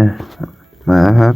อะมาแล้วครับ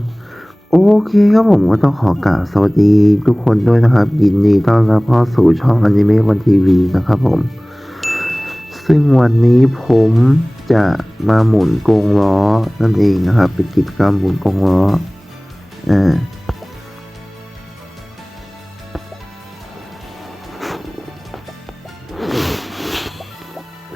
โอเคครับผมก็ต้องขอกราบสวัสดีทุกคนด้วยนะครับ ยินดีต้อนรับเข้าสู่ช่องอนิเมะวันทีวีนะครับผม ซึ่งวันนี้ผมจะมาหมุนกงล้อนั่นเองนะครับ เป็นกิจกรรมหมุนกงล้ออ่า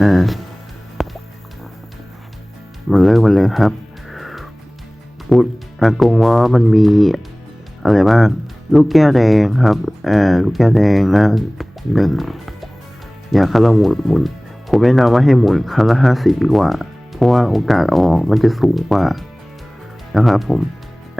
อ่ามาเริ่มกันเลยครับ พุทธอากงล้อมันมีอะไรบ้าง ลูกแก้วแดงครับ อ่า ลูกแก้วแดงนะหนึ่งอยากครั้งละหมุนหมุน ผมแนะนำว่าให้หมุนครั้งละห้าสิบดีกว่า เพราะว่าโอกาสออกมันจะสูงกว่า นะครับผม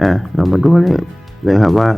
อะเรามาดูเลยเลยครับว่า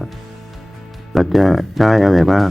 เราจะได้อะไรบ้าง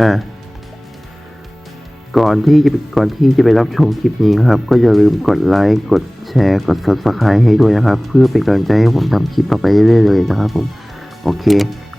อะก่อนที่จะก่อนที่จะไปรับชมคลิปนี้ครับ ก็อย่าลืมกดไลค์กด แชร์กด subscribe ให้ด้วยนะครับ เพื่อเป็นกำลังใจให้ผมทำคลิปต่อไปเรื่อยๆเลยนะครับผมโอเค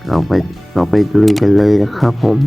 เราไปเราไปลุยกันเลยนะครับผม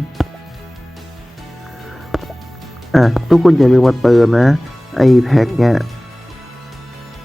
อะทุกคนอย่าลืมมาเติมนะไอ้แพ็คเนี่ย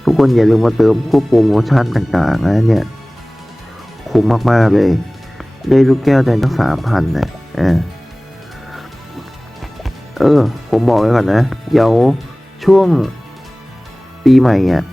ทุกคนอย่าลืมมาเติมพวกโปรโมชั่นต่างๆนะเนี่ยคุ้มมากๆเลย ได้ลูกแก้วแดงทั้งสามพันเนี่ยอ่าเออ ผมบอกไว้ก่อนนะ เดี๋ยวช่วง ปีใหม่อะ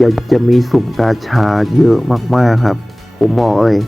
จะจะมีสุ่มกาชาเยอะมากๆครับ ผมบอกเลย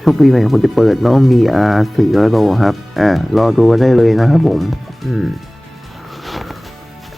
ช่วงปีใหม่ผมจะเปิดน้องมีอาสี่ร้อยโลครับ อ่ารอดูกันได้เลยนะครับผม อืม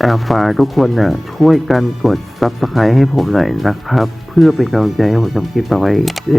อาฝากทุกคนน่ะ ช่วยกันกด subscribe ให้ผมหน่อยนะครับ เพื่อเป็นกำลังใจให้ผมทำคลิปต่อไป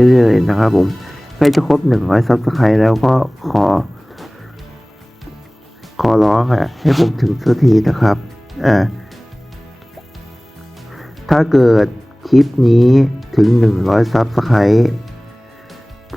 เรื่อยๆนะครับผมใกล้จะครบหนึ่งร้อย subscribe แล้วก็ขอ ขอร้องอะ ให้ผมถึงสักทีนะครับ อ่า ถ้าเกิดคลิปนี้ถึง 100ซับสไครต์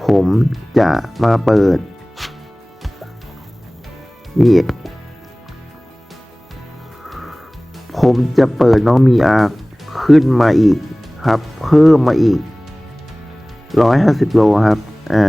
ผมจะมาเปิดนี่ผมจะเปิดน้องมีอาขึ้นมาอีกครับ เพิ่มมาอีก 150 โลครับ อ่า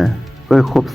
ก็ครบ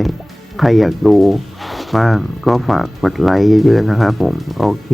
400 ใครอยากดูบ้างก็ฝากกดไลค์เยอะๆนะครับผม โอเค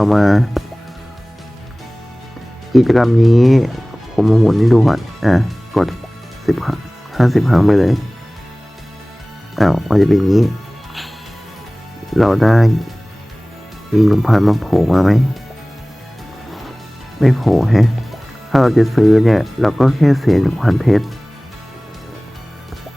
เรามา กิจกรรมนี้ผมมาหมุนให้ดูก่อนอะกดสิบครั้งห้าสิบครั้งไปเลยอ้าวมันจะเป็นอย่างนี้ เราได้มีหนุ่มพันมาโผล่มาไหมไม่โผล่แฮะถ้าเราจะซื้อเนี่ย เราก็แค่เสียหนึ่งพันเพชร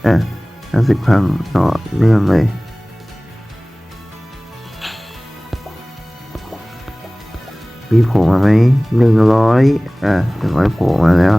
อะห้าสิบครั้งต่อเนื่องเลย มีโผล่มาไหมหนึ่งร้อยอะหนึ่งร้อยโผล่มาแล้ว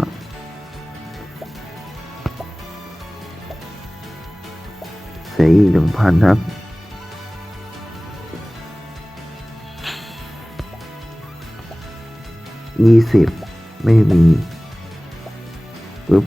เสียอีกหนึ่งพันครับยี่สิบไม่มีปึ๊บ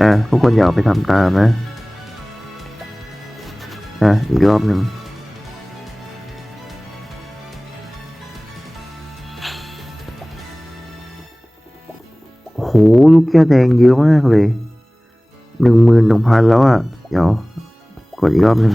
อะทุกคนอย่าเอาไปทำตามนะ อะอีกรอบหนึ่งโหลูกแก้วแดงเยอะมากเลยหนึ่งหมื่นหนึ่งพันแล้วอะ เดี๋ยว กดอีกรอบหนึ่ง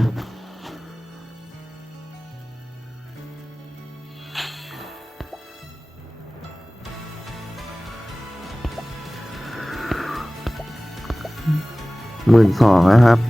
หมื่นสองนะครับ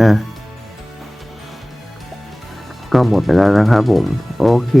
อะก็หมดไปแล้วนะครับผม โอเค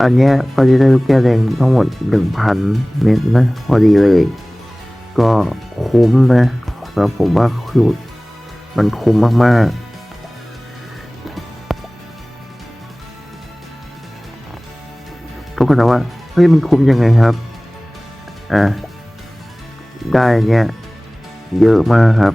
อันเนี้ยก็จะได้ลูกแก้วแดงทั้งหมดหนึ่งพันเม็ดนะ พอดีเลย ก็คุ้มนะแล้วผมว่าคือมันคุ้มมาก ๆทุกคนถามว่า เฮ้ย มันคุ้มยังไงครับ อะได้เนี้ยเยอะมากครับ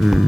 อืม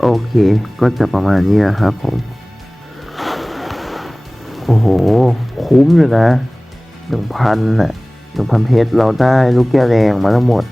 โอเค ก็จะประมาณนี้นะครับผม โอ้โห คุ้มเลยนะหนึ่งพันน่ะหนึ่งพันเพชรเราได้ลูกแก้วแดงมาทั้งหมด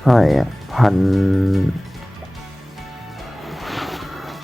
เท่าไหร่อะพัน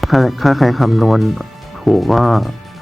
ถ้าถ้าใครคำนวณถูกก็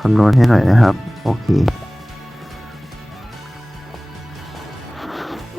คำนวณให้หน่อยนะครับ โอเค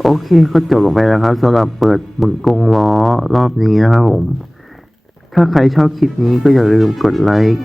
โอเคก็จบลงไปแล้วครับสำหรับเปิดหมุนกงล้อรอบนี้นะครับผม ถ้าใครชอบคลิปนี้ก็อย่าลืมกดไลค์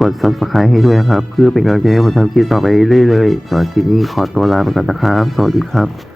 กด subscribe ให้ด้วยนะครับ เพื่อเป็นกำลังใจให้ผมทำคลิปต่อไปเรื่อยๆสำหรับคลิปนี้ขอตัวลาไปก่อนนะครับ สวัสดีครับ